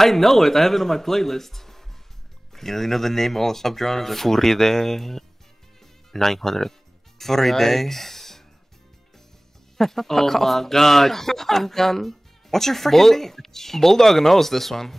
Cheating. I know it. I have it on my playlist. You know, you know the name of all the subgenres. Like Furide 900. Furry Day. Yikes. Oh my god. I'm done. What's your freaking Bull- name? Bulldog knows this one.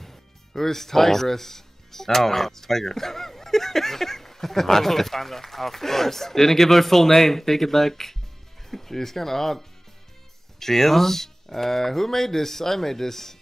Who is Tigress? Oh, No, it's Tiger. Master. Panda, of course. Didn't give her full name. Take it back. She's kind of odd. She is. Uh, who made this? I made this.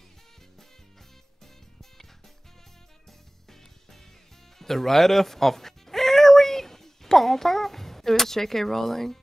The writer of Harry Potter. Who is J.K. Rowling?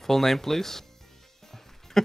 Full name, please.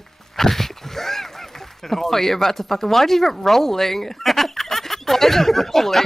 Oh, you're about to fucking. Why'd you put rolling? Why is it rolling?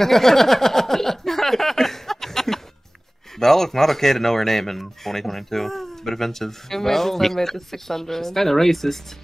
Belle, it's not okay to know her name in 2022. It's a bit offensive. Who made Well- this? Made the 600. It's kind of racist.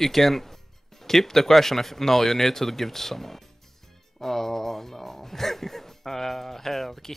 You can keep the question if no, you need to give it to someone. Oh no. Uh, hell, okay.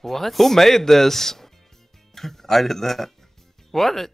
What? Who made this? I did that. What?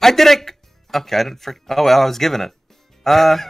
I did it. Okay, I didn't. Frick... Oh, well, I was given it. Uh,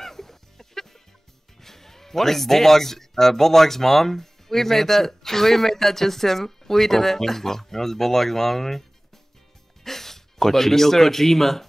What I is Bulldog's this? uh, Bulldog's mom. We made answer. that. We made that just him. We did it. Kojimbo. You know, Bulldog's mom. with me? Kojima. Mr. Hideo Kojima.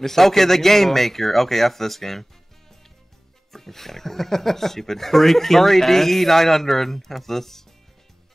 Mr. Okay, the game maker. Okay, after this game. Freaking kinda cool. Stupid. Freaking Sorry, ass. DE 900. After this.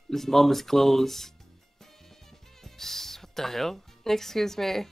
His mom is clothes. What the hell? Excuse me.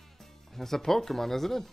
It's a Pokemon, isn't it?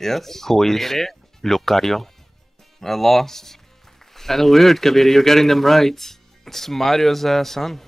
Yes, Who is it? Lucario? I lost. Kind of weird, Kabiri. You're getting them right. It's Mario's uh, son.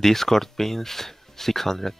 Discord pins 600.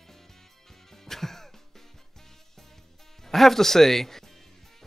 I have to say,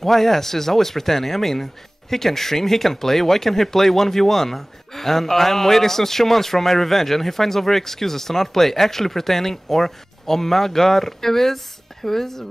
YS is always pretending. I mean, he can stream, he can play. Why can't he play 1v1? And I'm uh. waiting since two months for my revenge, and he finds over excuses to not play. Actually pretending, or oh my god, Who is who is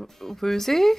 Woozy?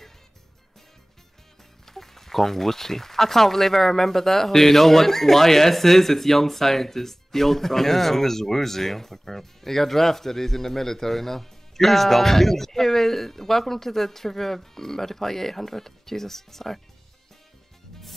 Con Woozy. I can't believe I remember that. Do you know what shit. YS is? It's Young Scientist. The old promise. Yeah. Who is Woozy? What the crap? He got drafted. He's in the military now. Choose, Uh, Bell. Choose. who is? Welcome to the Trivia Modify 800. Jesus, sorry.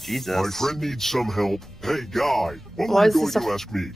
Jesus. My friend needs some help. Hey, guy, what Why were you going to a- ask me?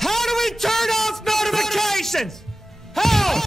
How do we turn off notifications? How?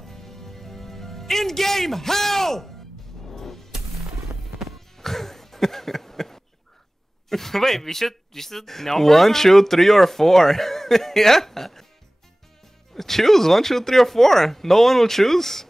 In game, how? Wait, we should. We should know. one, two, three, or four. yeah. Choose one, two, three, or four. No one will choose.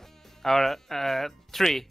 Alright, uh, three.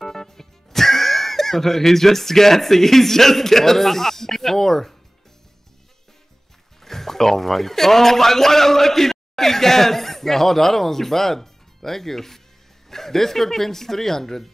He's just guessing. He's just What guessing. is four? Oh my. Oh my! What a lucky fucking guess! No, the other one's bad. Thank you. Discord pins 300.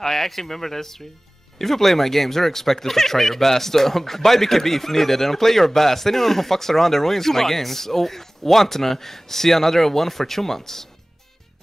I actually remember this three. If you play my games, you're expected to try your best. Uh, buy BKB if needed and play your best. Anyone who fucks around and ruins Two my months. games oh, want to see another one for two months.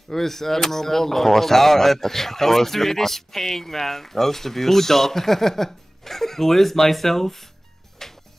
Who is Admiral What Bulldog? was that? that- That the- Swedish ping, man. Roast abuse. Budok. Who is myself?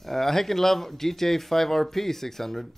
Uh, I can love GTA 5 RP 600.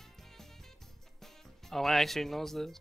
Oh, I actually knows this.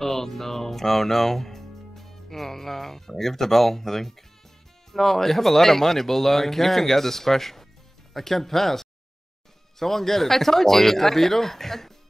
Oh no. Oh no. Oh no. I give it to Bell, I think. No, You have a lot of money, Bulldog. I You can can't. get this question. I can't pass. Someone get it. I told Oh, you. yeah. I, Torpedo?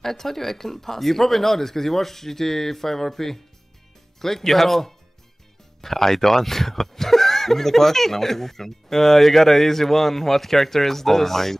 I told you I couldn't pass. You probably know this because you watched GTA 5 RP. Click You have- battle. I don't. Give me the question. I want the question. Uh, you got an easy one. What character is oh this? my.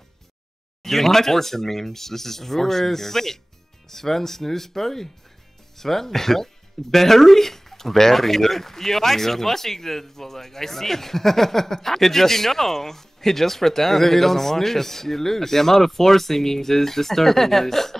Doing What? Forsen memes. This is Who Forsen is- Wait, Sven Snoosberry? Sven? Sven? Barry? Very. you're actually God. watching this, well, like, I see. How He did just- you know? He just pretends he you don't doesn't watch snooze, it. you lose. The amount of Forsen memes is disturbing, guys.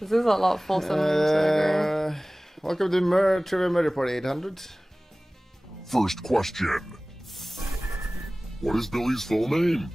This is a lot for some uh, Uh, welcome to Mur- Trivia Murder Report 800. First question. What is Billy's full name?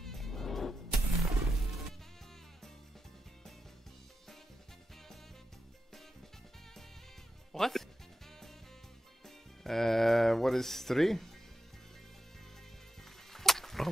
Three.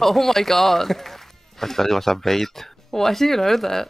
Oh my god. I thought it was a bait. Why do you know that?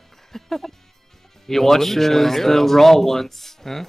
He Oh, watches wouldn't the Raw ones. Huh?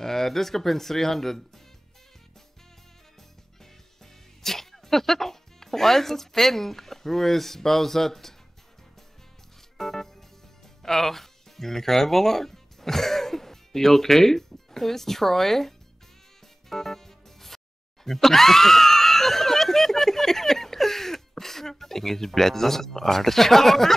Uh, Discord pins 300. Why is this pinned? Who is Bowsette? Oh, You gonna cry, Bullock? You okay? Who's Troy? I think it's Bledsoe. Arch.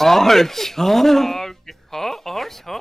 Arch, huh? oh, huh?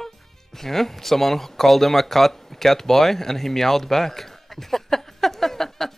Yeah, someone called him a cat cat boy, and he meowed back.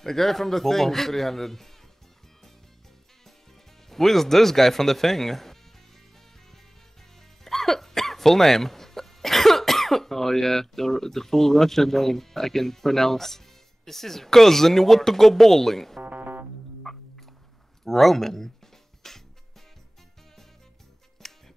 The guy from the Bobo. thing 300. Who is this guy from the thing? Full name. Oh yeah, the the full Russian name I can pronounce. This is Cousin, you want to go bowling? Roman.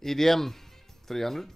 EDM 300.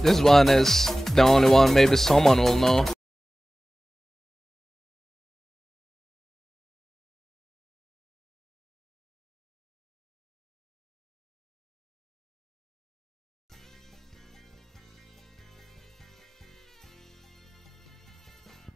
This one is the only one maybe someone will know.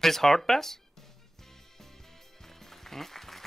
Is hard pass?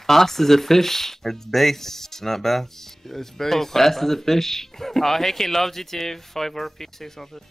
Bass is a fish. It's base, not bass. It's Oh. Bass is a fish. Uh, Heiki love GTA 5 RP 600.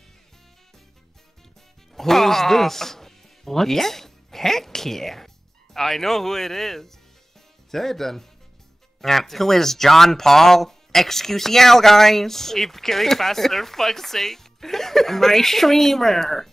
Who is Ah. this? What? Heck yeah. I know who it is. Say it then. who is John Paul? XQCL, guys! Keep killing faster, fuck's sake. My streamer!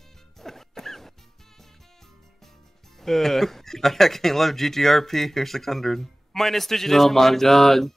Uh, I can't love GTRP or 600. Minus 2 Oh my god.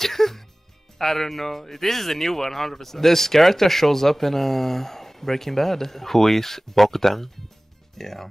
I don't know. This is a new one, 100%. this character shows up in uh, Breaking Bad. Who is Bogdan? Yeah.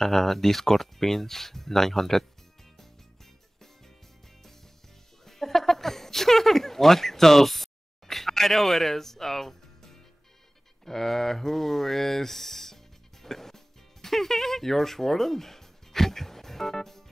Uh, Discord pins 900. What the f- I know it is. Oh. Uh, who is George Warden?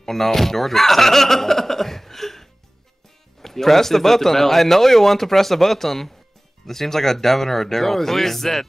Oh no, George. was- He always Press the sits button. bell. I know you want to press the button. this seems like a Devon or a Daryl. Who Who thing. that?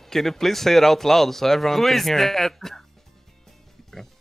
Can you please say it out loud so everyone Who can is hear? that?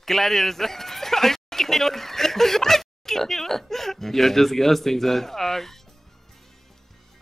Gladiators. I fucking knew it. I fucking knew it. You're disgusting, Zed. Uh,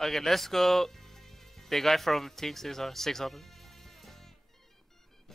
okay, let's go. The guy from Team 600. 600.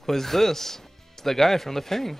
Who is this? It's the guy from the thing.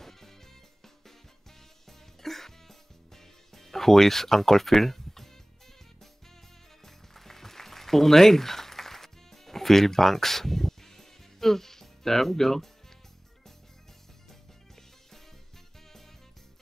Who is Uncle Phil? Full name. Phil Banks. There we go.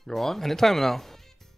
Go on. Anytime now.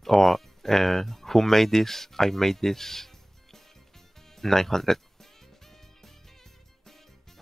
Or uh, who made this? I made this. 900.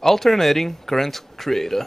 Alternating current creator.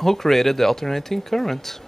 Who created the alternating current?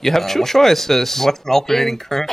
You have Uh, two what- choices. What's an alternating current?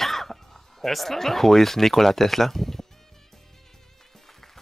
Tesla? Who is Nikola Tesla?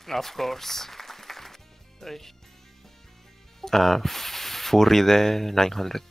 Of course. Ay, Uh, Furide 900.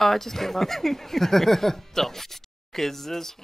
Oh, I just gave up. What the fuck is this?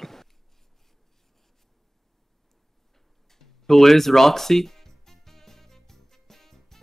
Who is Roxy?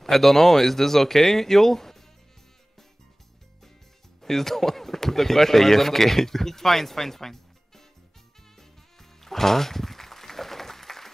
I don't know. Is this okay, Yul? He's the one the question. I don't. AFK. It's fine, it's fine, it's fine. huh?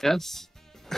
Yes.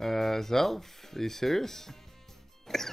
Uh, Zelf, are you serious?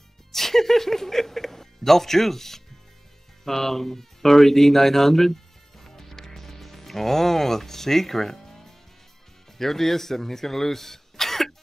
Dolph Jews. Um, Furry D900. Oh, secret. Give the him. He's gonna lose.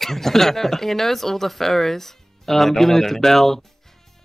he, know, he knows all the furries. I'm giving it to. Bell.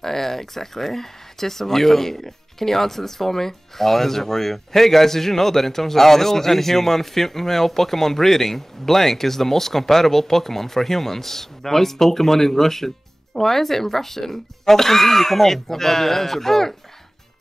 Oh, yeah, exactly. Just what You- can you can you answer this for me? I'll answer for you. Hey guys, did you know that in terms of Oh, male and human female Pokemon breeding, Blank is the most compatible Pokemon for humans? Why is Pokemon in Russian? Why is it in Russian? Oh, this one's easy. Come on. How Uh, answer, I don't,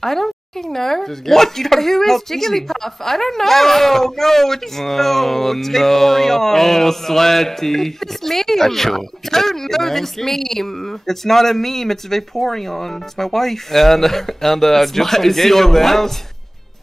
I don't fucking know. What? You don't Who is know easy. Jigglypuff? I don't know. No, no, it's Oh, no, it's no. Vaporeon. Oh, sweaty. This meme. I don't know this Yankee? meme. It's not a meme. It's Vaporeon. It's my wife. And and uh, It's my- gave your you the what? answer.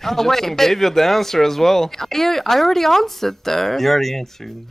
Oh Jitsun wait, but gave you the answer as well. I, I already answered though. You already answered.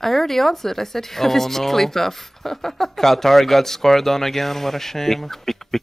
I already answered. I said who Oh, is no. Jigglypuff? Qatar got scored on again. What a shame. Big, big, big.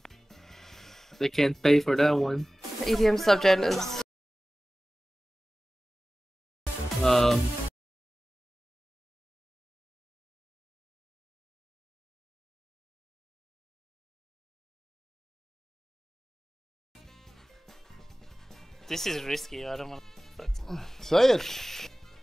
They can't pay for that one. EDM subgen is Um, This is risky. I don't want. Say it.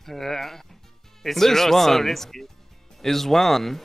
Uh, it's This real, so one. risky. Is one.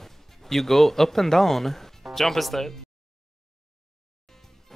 You go up and down. Jump style.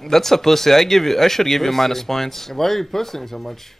That's a pussy. I give you. I should give you minus points. Why are you pussing so much?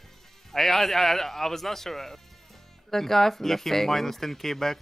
I, I, I, I was not sure. the guy from the Give him thing. minus 10k back.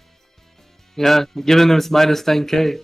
yeah, giving him minus 10k.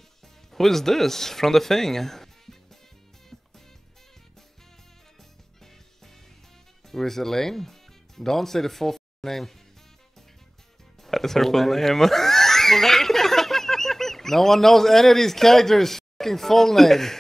Who is this from the thing? Who is Elaine? Don't say the full f- name. That is her Full full name. name. No one knows any of these characters' fucking full name.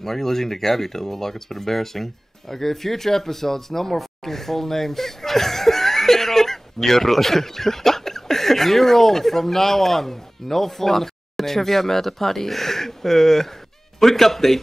Why are you listening to Kabuto, Bulldog? It's been embarrassing. Okay, future episodes, no more fucking full names. Nero. New rule. New rule from now on. No full Well, names. trivia murder party. Uh, Quick update.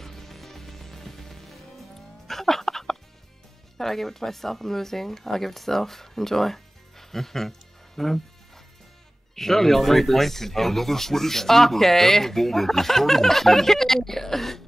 Can I give it to myself? I'm losing. I'll give it to self. Enjoy. Hmm. Surely I'll know this. points. Another Swedish streamer, Okay.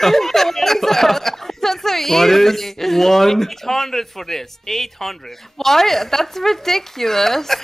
That's so easy. is one? 800 for this. 800. Why? That's ridiculous.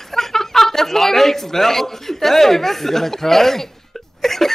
That's my Thanks, mistake. Mel. That's Thanks. You're gonna cry?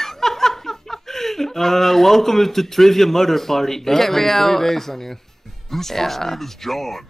Uh, welcome to Trivia Murder Party. That Get me has out. three days on you. Whose first name is John?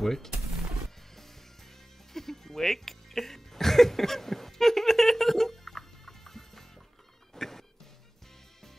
Wick. Wick.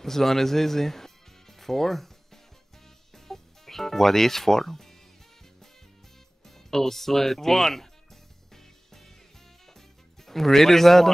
this one is easy. Four? what is for? Oh, sweaty. One. Really, What is Zed?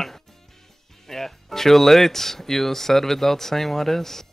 Yeah. Too late. You said without saying what is.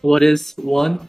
What is one?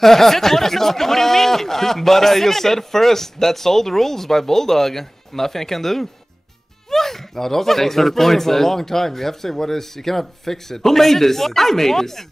Said, what, is, what do you mean? But uh, you said first. That's old rules by Bulldog. Nothing I can do. No, those are Thanks those for the have been points, for a long time. You have to say what is. You cannot fix it. Who made this? I made this.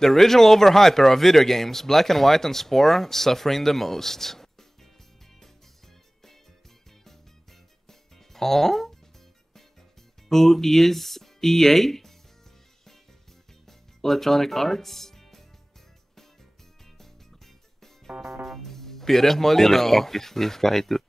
The original overhype era of video games, Black and White and Spore, suffering the most. Huh? Who is EA? Electronic Arts? Peter Who the Molyneux. fuck is this guy, dude?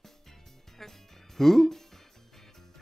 Who?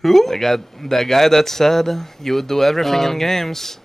Who? The guy, the guy that said you would do everything in Um, games.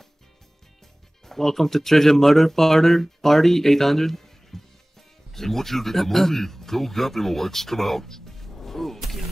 Welcome to Trivia Murder Party, Party 800. In what year did the movie Phil Capital X come out? Ooh, okay.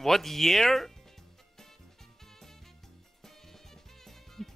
What year?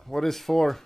What is four?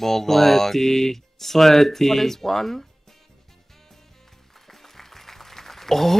Bulldog. Sweaty. Sweaty. What is one?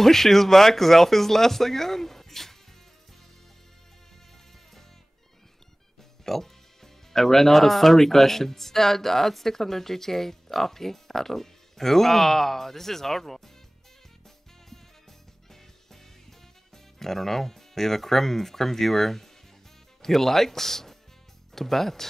Oh, she's back. Zelf is last again. Bell? I ran out of Uh, furry uh, questions. Uh, I'd stick on the GTA RP. I don't. Who? Ah, this is hard one. I don't know. We have a Crim Crim viewer. He likes to bet.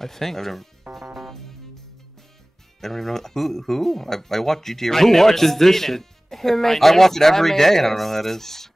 I think. I've never. I don't even know who. Who? I, I watch GTA. Who watches this seen shit? it. Who made I I watch it every made day, and I don't know who that is.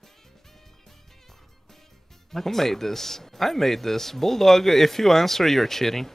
Who made this? I made this. Bulldog, if you answer, you're cheating.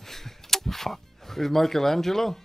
Fuck. Who's Michelangelo?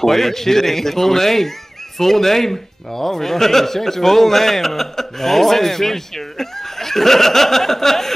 Why are you cheating? Full name. Full name. No, we don't have to change it. Full name. No, we name. changed.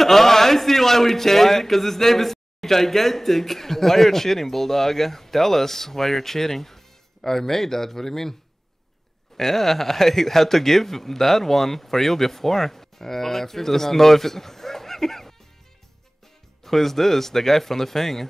Oh, I see why we changed it, because his name is gigantic. Why are you're cheating, Bulldog? Tell us why you're cheating. I made that. What do you mean? Yeah, I had to give that one for you before. Uh, Just know if it... Who is this? The guy from the thing.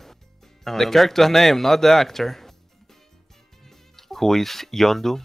Oh, the no. character name, not the actor. Who is Yondu?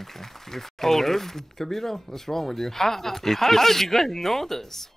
Okay. You fucking Holy nerd, Kabito? What's wrong with you? How, It- how it's- did you guys know this?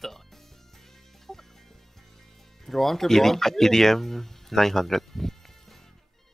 The Go on, ED, Kabito. EDM 900.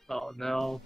Oh no.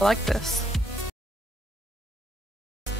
I like this.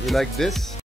You like this?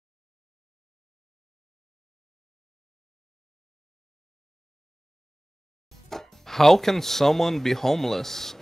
How can someone be homeless?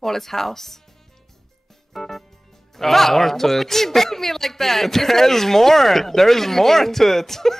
What is house? Oh, There's more to You it. beat me like that. You There said- is more. There is more to it.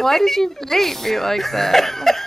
Why did you beat me like that?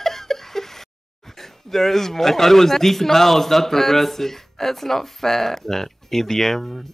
There is more. I thought it was That's deep not- house, not progressive. That's not fair. Uh, EDM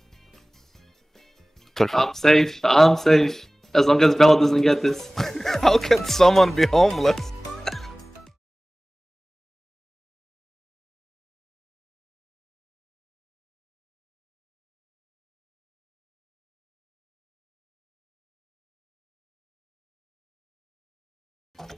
1200. I'm safe. I'm safe. As long as Bella doesn't get this. How can someone be homeless?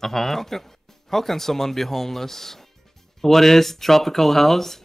Uh huh. How can, how can someone be homeless? What is tropical house?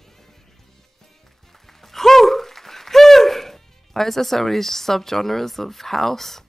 Why is there so many subgenres of house?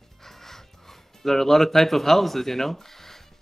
There are a lot of type of houses, you know.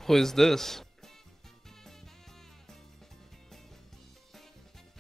Who is this?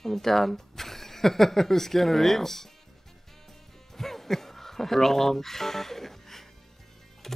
I'm done. Who's Keanu Reeves? Wrong.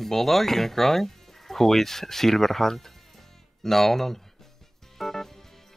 Bulldog, you gonna cry? Who is Silverhand? No, no, no.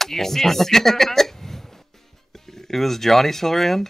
you see a silver hand? It was Johnny Silverhand.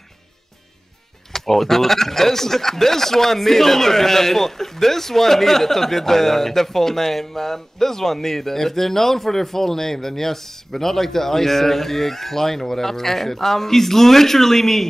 Oh, dude. This this one needed to be the full. This one needed to be the the full name, man. This one needed. If they're known for their full name, then yes, but not like the Isaac Yeah. yeah. Klein or whatever. Okay. Shit. Um. He's literally me.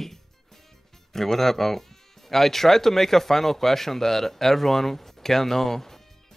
Wait, what happened? I tried to make a final question that everyone can know.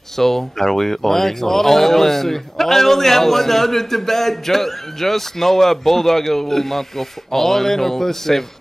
So Are we all Max, in? all or- in, All in. All I only in, have all in. 100 to bet. just just know a bulldog will not go for all, All in or He'll pussy? save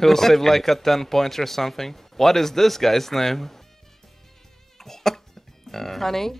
he'll save like a ten points or something. What is this guy's name? Uh, Honey.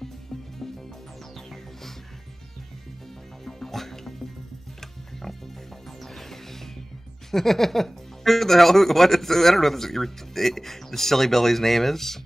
who the hell? What is? I don't know what this, the silly Billy's name is.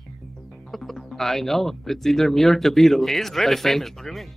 I know. It's either me or Kabito. He's really I think. famous. What do you mean?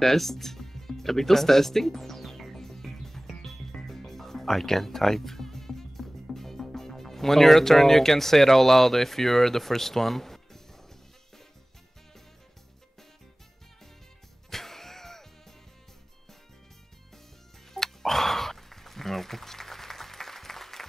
Test. Kabito's Test. testing. I can type. When Oh, your turn, you can say it out loud if you're the first one. Oh.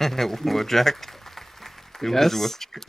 Wojak. Who Yes. is Wojak?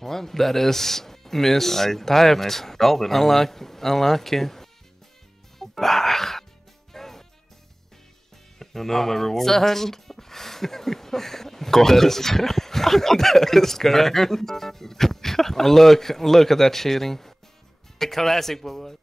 What? That is miss I- typed. I spelled it wrong. Unluck, unlucky. Ah, I know my reward. Son. That is, that is correct. Oh, look, look at that cheating. The classic, but?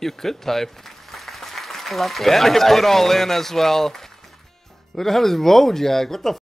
You could type. I love it. And he put all in as well. Who the hell is Wojak? What the?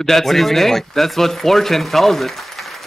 F- That's What his name. like- That's what Forsen calls it.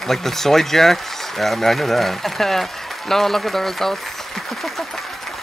Like the soy jacks? Yeah, I mean, I know that. no, look at the results.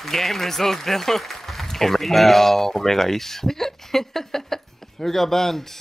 Game result, Bill. Omega, Well, Omega is. Who got banned?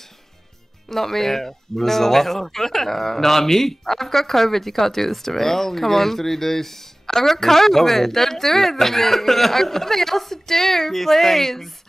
Not me. Yeah. No. No. Not me. I've got COVID. You can't do this to me. Well, you Come on. three days. I've got COVID. COVID. Don't do it to me. I've got nothing else to do. Please.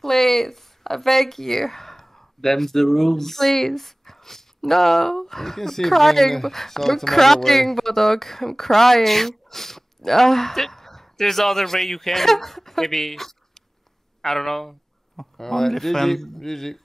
Please. I beg you. Them's the rules. Please. No. You can see I'm crying. I'm solved some other way. crying, Bulldog. I'm crying. Ah. There's other way you can maybe. I don't know. All right, Only GG, fun. GG.